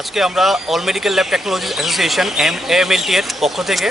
আজকে আমরা all medical lab technology association M AMLT এর পক্ষ থেকে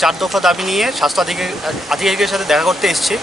চার দফা দাবি নিয়ে স্বাস্থ্য আধিকারিক আধিকারিকের সাথে দেখা করতে এসেছি।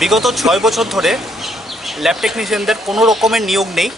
বিগত ছয় বছর ধরে ল্যাব টেকনিশিয়ানদের কোনো রকমের নিয়োগ নেই।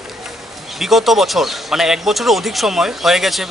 বিগত বছর মানে এক বছরের অধিক সময় হয়ে গেছে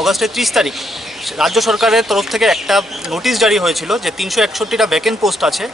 অগাস্টের ত্রিশ তারিখ। রাজ্য সরকারের তরফ থেকে একটা নোটিশ জারি হয়েছিল যে তিনশো একষট্টিটা ভ্যাকেন্ট পোস্ট আছে।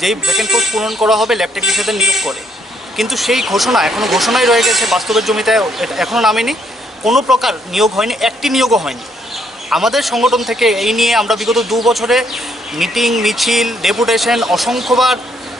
যেই ভ্যাকেন্ট পোস্ট পূরণ করা হবে ল্যাব টেকনিশিয়ানদের নিয়োগ করে। কিন্তু সেই ঘোষণা এখনও ঘোষণাই রয়ে গেছে, বাস্তবের জমিতে এখনও নামেনি। কোনো প্রকার নিয়োগ হয়নি, একটি নিয়োগও হয়নি। আমাদের সংগঠন থেকে এই নিয়ে আমরা বিগত দু বছরে মিটিং, মিছিল, ডেপুটেশন, অসংখ্যবার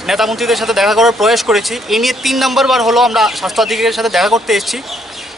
নেতামন্ত্রীদের সাথে দেখা করার প্রয়াস করেছি। এই নিয়ে তিন নম্বর বার হলো আমরা স্বাস্থ্য আধিকারিকের সাথে দেখা করতে এসেছি।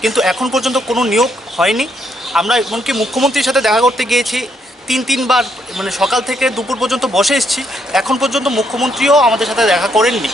কিন্তু এখন পর্যন্ত কোনো নিয়োগ হয়নি। আমরা এমনকি মুখ্যমন্ত্রীর সাথে দেখা করতে গিয়েছি। তিন, তিনবার মানে সকাল থেকে দুপুর পর্যন্ত বসে এসেছি। এখন পর্যন্ত মুখ্যমন্ত্রীও আমাদের সাথে দেখা করেননি।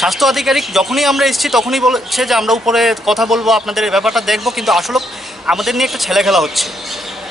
স্বাস্থ্য আধিকারিক যখনই আমরা এসেছি, তখনই বলেছে যে আমরা উপরে কথা বলব, আপনাদের এই ব্যাপারটা দেখব, কিন্তু আসলে আমাদের নিয়ে একটা ছেলে খেলা হচ্ছে।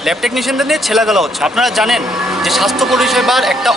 ল্যাব টেকনিশিয়ানদের নিয়ে ছেলে খেলা হচ্ছে। আপনারা জানেন যে স্বাস্থ্য পরিষেবার একটা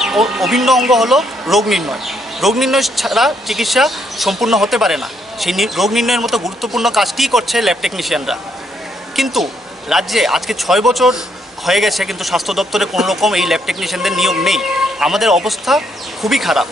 অভিন্ন অঙ্গ হলো রোগ নির্ণয়। রোগ নির্ণয় ছাড়া চিকিৎসা সম্পূর্ণ হতে পারে না। সেই রোগ নির্ণয়ের মতো গুরুত্বপূর্ণ কাজটিই করছে ল্যাব টেকনিশিয়ানরা কিন্তু রাজ্যে আজকে ছয় বছর হয়ে গেছে, কিন্তু স্বাস্থ্য দপ্তরে কোনো রকম এই ল্যাব টেকনিশিয়ানদের নিয়োগ নেই। আমাদের অবস্থা খুবই খারাপ।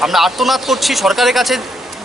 আমরা আর্তনাদ করছি সরকারের কাছে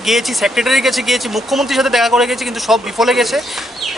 গিয়েছি সেক্রেটারির কাছে গিয়েছি মুখ্যমন্ত্রীর সাথে দেখা করে গেছি কিন্তু সব বিফলে গেছে।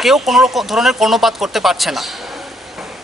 কেউ কোনো রকম ধরনের কর্ণপাত করতে পারছে না।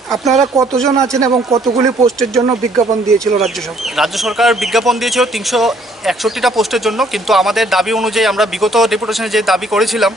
আপনারা কতজন আছেন এবং কতগুলি পোস্টের জন্য বিজ্ঞাপন দিয়েছিল রাজ্য সরকার? রাজ্য সরকার বিজ্ঞাপন দিয়েছিল তিনশো একষট্টিটা পোস্টের জন্য কিন্তু আমাদের দাবি অনুযায়ী আমরা বিগত ডেপুটেশনে যে দাবি করেছিলাম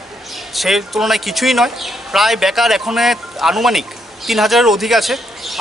সেই তুলনায় কিছুই নয়। প্রায় বেকার এখনে আনুমানিক তিন হাজারের অধিক আছে।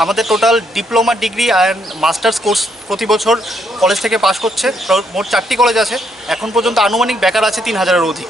আমাদের total diploma degree and masters course প্রতি বছর কলেজ থেকে পাশ করছে। মোট চারটি কলেজ আছে। এখন পর্যন্ত আনুমানিক বেকার আছে তিন হাজারের অধিক।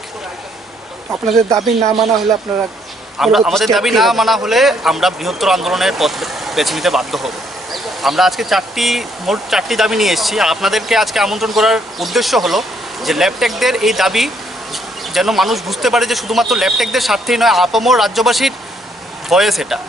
আপনাদের দাবি না মানা হলে আপনারা আমরা আমাদের দাবি না মানা হলে আমরা বৃহত্তর আন্দোলনের পথ বেছে নিতে বাধ্য হব। আমরা আজকে চারটি মোট চারটি দাবি নিয়ে এসেছি। আর আপনাদেরকে আজকে আমন্ত্রণ করার উদ্দেশ্য হলো যে ল্যাবটেকদের এই দাবি যেন মানুষ বুঝতে পারে যে শুধুমাত্র ল্যাবটেকদের স্বার্থেই নয় আপামর রাজ্যবাসীর ভয়েস এটা।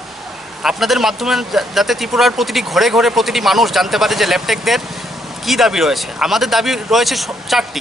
আপনাদের মাধ্যমে যাতে ত্রিপুরার প্রতিটি ঘরে ঘরে প্রতিটি মানুষ জানতে পারে যে ল্যাবটেকদের কী দাবি রয়েছে। আমাদের দাবি রয়েছে চারটি।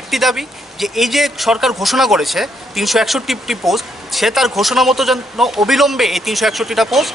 একটি দাবি যে এই যে সরকার ঘোষণা করেছে তিনশো একষট্টি পোস্ট, সে তার ঘোষণা মতো যেন অবিলম্বে এই তিনশো একষট্টিটা পোস্ট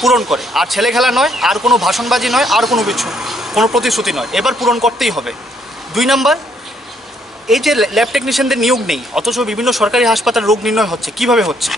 পূরণ করে। আর ছেলে খেলা নয়, আর কোনো ভাষণবাজি নয়, আর কোনো কিছু, কোনো প্রতিশ্রুতি নয়। এবার পূরণ করতেই হবে। দুই নাম্বার, এই যে ল্যাব টেকনিশিয়ানদের নিয়োগ নেই, অথচ বিভিন্ন সরকারি হাসপাতাল রোগ নির্ণয় হচ্ছে। কীভাবে হচ্ছে?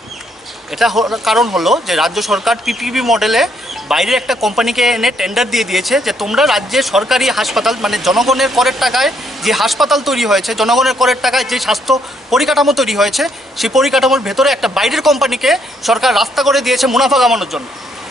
এটা কারণ হলো যে রাজ্য সরকার পিপিপি মডেলে বাইরের একটা কোম্পানিকে এনে টেন্ডার দিয়ে দিয়েছে যে তোমরা রাজ্যে সরকারি হাসপাতাল মানে জনগণের করের টাকায় যে হাসপাতাল তৈরি হয়েছে, জনগণের করের টাকায় যে স্বাস্থ্য পরিকাঠামো তৈরি হয়েছে, সেই পরিকাঠামোর ভেতরে একটা বাইরের কোম্পানিকে সরকার রাস্তা করে দিয়েছে মুনাফা কামানোর জন্য।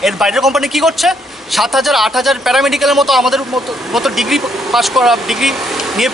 এর বাইরের কোম্পানি কি করছে? সাত হাজার, আট হাজার প্যারামেডিক্যালের মতো আমাদের মতো মতো ডিগ্রি পাস করা ডিগ্রি নিয়ে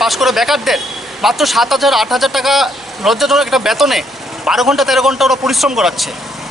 পাস করা বেকারদের মাত্র সাত হাজার, আট হাজার টাকা লজ্জাজনক একটা বেতনে বারো ঘণ্টা, তেরো ঘণ্টা ওরা পরিশ্রম করাচ্ছে।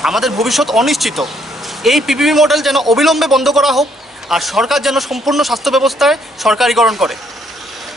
আমাদের ভবিষ্যৎ অনিশ্চিত। এই পিপিপি মডেল যেন অবিলম্বে বন্ধ করা হোক আর সরকার যেন সম্পূর্ণ স্বাস্থ্য ব্যবস্থায় সরকারিকরণ করে।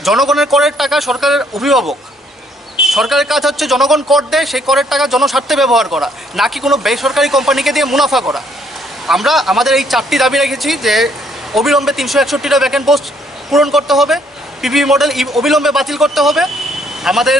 জনগণের করের টাকা সরকারের অভিভাবক। সরকারের কাজ হচ্ছে জনগণ কর দেয়, সেই করের টাকা জনস্বার্থে ব্যবহার করা নাকি কোনো বেসরকারি কোম্পানিকে দিয়ে মুনাফা করা। আমরা আমাদের এই চারটি দাবি রেখেছি যে অবিলম্বে তিনশো একষট্টিটা ভ্যাকেন্ট পোস্ট পূরণ করতে হবে। পিপি মডেল অবিলম্বে বাতিল করতে হবে। আমাদের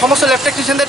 সমস্ত ল্যাব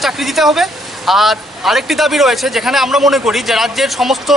চাকরি দিতে হবে। আর আরেকটি দাবি রয়েছে যেখানে আমরা মনে করি যে রাজ্যের সমস্ত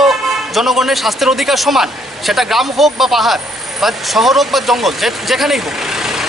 জনগণের স্বাস্থ্যের অধিকার সমান, সেটা গ্রাম হোক বা পাহাড়, বা শহর হোক বা জঙ্গল যেখানেই হোক।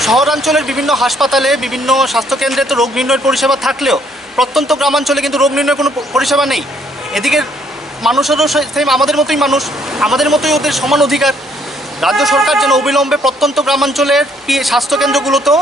শহরাঞ্চলের বিভিন্ন হাসপাতালে বিভিন্ন স্বাস্থ্যকেন্দ্রে তো রোগ নির্ণয়ের পরিষেবা থাকলেও প্রত্যন্ত গ্রামাঞ্চলে কিন্তু রোগ নির্ণয়ের কোনো পরিষেবা নেই। এদিকে মানুষেরও সেম আমাদের মতোই মানুষ, আমাদের মতোই ওদের সমান অধিকার। রাজ্য সরকার যেন অবিলম্বে প্রত্যন্ত গ্রামাঞ্চলের স্বাস্থ্যকেন্দ্রগুলোতেও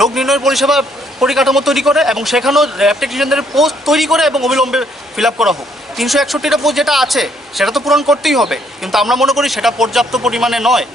রোগ নির্ণয়ের পরিষেবা পরিকাঠামো তৈরি করে এবং সেখানেও অ্যাপ্লিকেশনদের পোস্ট তৈরি করে এবং অবিলম্বে ফিল করা হোক। তিনশো একষট্টিটা পোস্ট যেটা আছে, সেটা তো পূরণ করতেই হবে। কিন্তু আমরা মনে করি সেটা পর্যাপ্ত পরিমাণে নয়।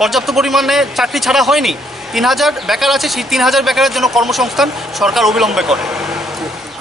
পর্যাপ্ত পরিমাণে চাকরি ছাড়া হয়নি। তিন হাজার বেকার আছে, সেই তিন হাজার বেকারের জন্য কর্মসংস্থান সরকার অবিলম্বে করে।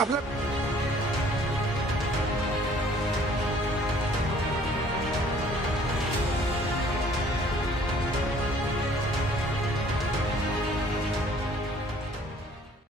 আপনার